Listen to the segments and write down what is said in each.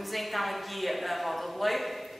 temos então aqui a roda de leite.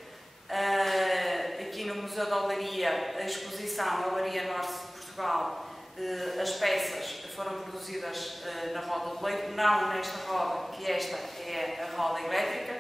Uh, aqui no Museu da Olaria, a exposição Olaria Norte de Portugal, uh, as peças foram produzidas uh, na roda de leite, não nesta roda, que esta é a roda elétrica,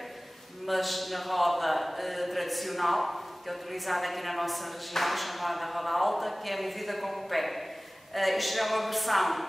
mas na roda tradicional, que é utilizada aqui na nossa região, chamada roda alta, que é movida com o pé. Uh, isto é uma versão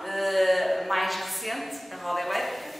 mais recente, a roda elétrica,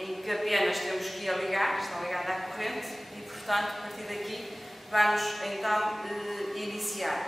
em que apenas temos que a ligar, está ligada à corrente, e portanto, a partir daqui, vamos então iniciar.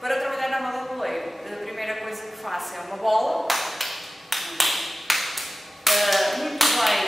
Para trabalhar na moda do leiro, a primeira coisa que faço é uma bola, muito bem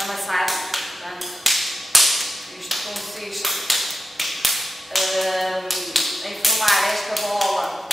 amassada, portanto, isto consiste uh, em formar esta bola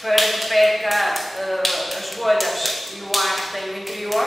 para que perca uh, as bolhas e o ar que tem no interior.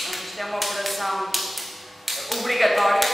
Então, isto é uma operação obrigatória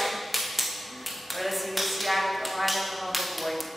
para se iniciar o trabalho na nova colheita.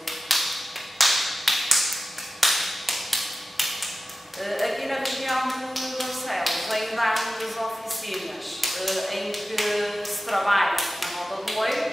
Uh, aqui na região de Barcelos, venho dar muitas oficinas uh, em que se trabalha na roda do leiro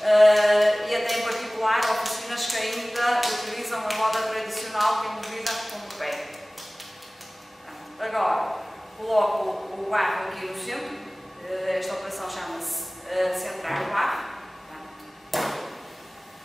uh, e até em particular oficinas que ainda utilizam a roda tradicional que é movida com o pé. Agora, coloco o barro aqui no centro, uh, esta operação chama-se centrar o barro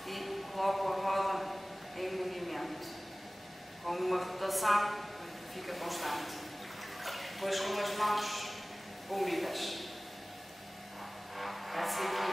e coloco a roda em movimento com uma rotação que fica constante. Depois com as mãos úmidas. Assim aqui.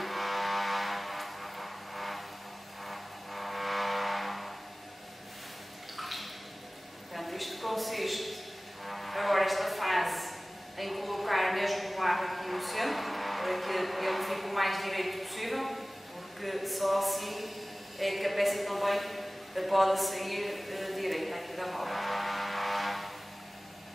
Portanto, isto consiste, agora esta fase, em colocar mesmo o barro aqui no centro, para que ele fique o mais direito possível, porque só assim é que a peça também pode sair uh, direita aqui da roda.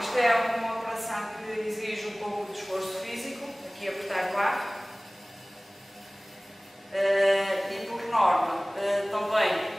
Isto é uma operação que exige um pouco de esforço físico, aqui apertar o ar. Uh, e por norma, uh, também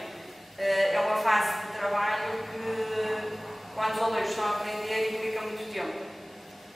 é uma fase de trabalho que, quando os alunos estão a aprender, implica muito tempo.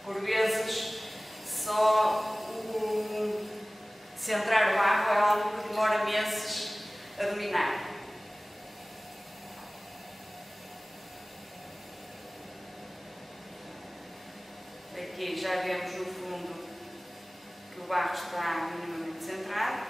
Por vezes, só o centrar o barro é algo que demora meses a dominar. Aqui já vemos no fundo que o barro está minimamente centrado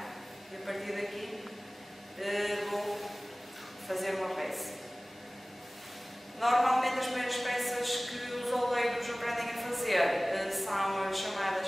e a partir daqui uh, vou fazer uma peça. Normalmente as primeiras peças que os oleiros aprendem a fazer uh, são as chamadas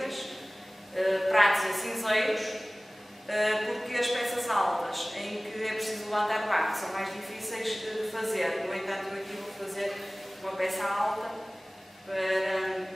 estendidas, uh, pratos e cinzeiros, porque as peças altas, em que é preciso o barro, são mais difíceis de fazer. No entanto, aqui vou fazer uma peça alta para,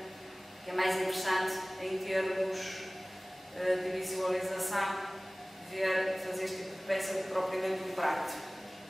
que é mais interessante em termos uh, de visualização, ver, fazer este tipo de peça de propriamente um prato,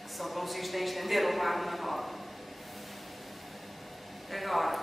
que só consiste em estender o barro na roda. Agora,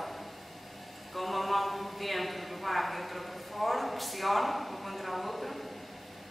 com uma mão por dentro do barro e outra por fora, pressiono uma contra a outra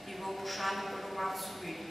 e vou puxando para o barro subir.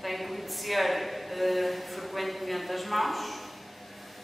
tem que umedecer uh, frequentemente as mãos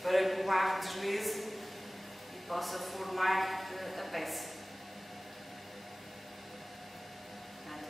para que o barro deslize e possa formar uh, a peça.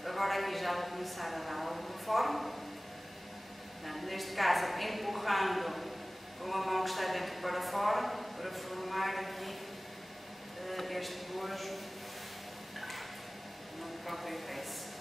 Agora aqui já vou começar a dar alguma forma. Neste caso, empurrando com a mão que está dentro para fora, para formar aqui uh, este bojo na própria peça.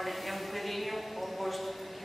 Olha, é um bocadinho oposto daquilo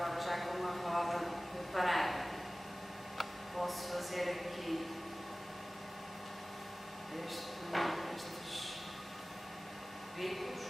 Agora já com uma roda preparada, posso fazer aqui este, estes bicos.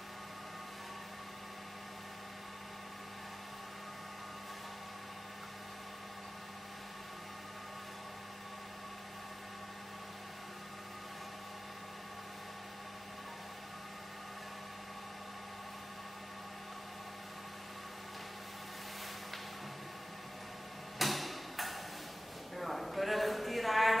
Agora, para retirar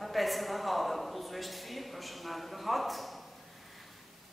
a peça da roda, uso este fio, que é o chamado garrote,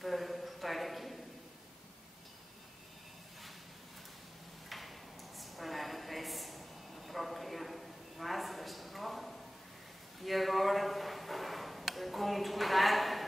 para cortar aqui. Separar a peça da própria base desta roda. E agora, com muito cuidado,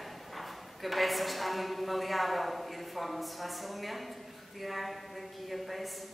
porque a peça está muito maleável e deforma-se facilmente, retirar daqui a peça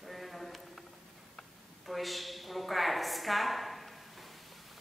para depois colocar, secar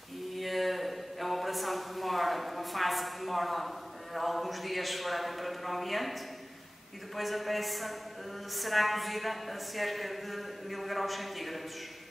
e eh, é uma operação que demora, uma fase que demora eh, alguns dias fora da temperatura ambiente e depois a peça eh, será cozida a cerca de 1000 graus centígrados.